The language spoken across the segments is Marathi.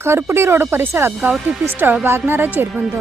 खरपुडी रोड परिसरात गावठी पिस्टळ वागणारा चेरबंद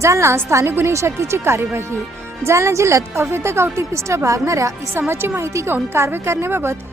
जालना स्थानिक गुन्हे शाखेची कार्यवाही. जालना जिल्ह्यात अवैध गावठी पिस्टळ वागणाऱ्या इसमाची माहिती घेऊन कारवाई करण्याबाबत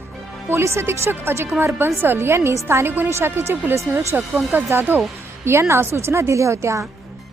पोलीस अधीक्षक अजयकुमार बन्सल यांनी स्थानिक गुन्हे शाखेचे पोलीस निरीक्षक पंकज जाधव यांना सूचना दिल्या होत्या.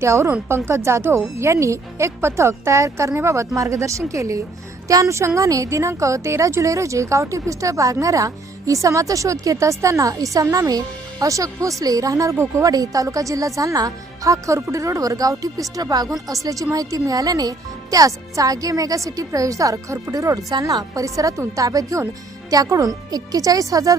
त्यावरून पंकज जाधव यांनी एक पथक तयार करण्याबाबत मार्गदर्शन केले. त्या अनुषंगाने दिनांक तेरा जुलै रोजी गावठी पिस्टल बागणाऱ्या इसमाचा शोध घेत असताना इसम नामे अशोक भोसले राहणार भोकवाडी तालुका जिल्हा जालना. हा खरपुडी रोडवर गावठी पिस्टल बागून असल्याची माहिती मिळाल्याने त्यास चागे मेगा सिटी प्रवेशद्वार खरपुडी रोड जालना परिसरातून ताब्यात घेऊन त्याकडून एक्केचाळीस हजार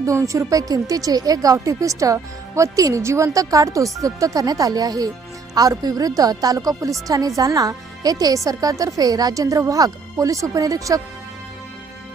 दोनशे रुपये किमतीचे एक गावठी पिस्टल व तीन जिवंत काडतूस जप्त करण्यात आले आहे. आरोपी विरुद्ध तालुका पोलीस ठाणे जालना येथे सरकारतर्फे राजेंद्र वाघ पोलीस उपनिरीक्षक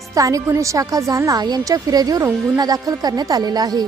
स्थानिक गुन्हे शाखा जालना यांच्या फिर्यादीवरून गुन्हा दाखल करण्यात आलेला आहे.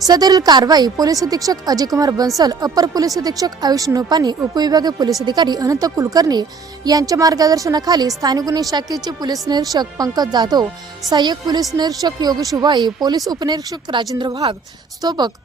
सदरील कारवाई पोलीस अधीक्षक अजय कुमार बन्सल अपर पोलीस अधीक्षक आयुष नोपानी उपविभागीय पोलीस अधिकारी अनंत कुलकर्णी यांच्या मार्गदर्शनाखाली स्थानिक गुन्हे शाखेचे पोलीस निरीक्षक पंकज जाधव सहाय्यक पोलीस निरीक्षक योगेश उबाई पोलीस उपनिरीक्षक राजेंद्र वाघ स्तोपक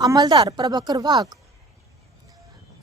अंमलदार प्रभाकर वाघ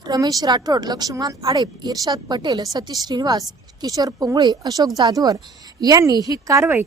रमेश राठोड लक्ष्मण आडेप इर्शाद पटेल सतीश श्रीनिवास किशोर पोंगळे अशोक जाधवर यांनी ही कारवाई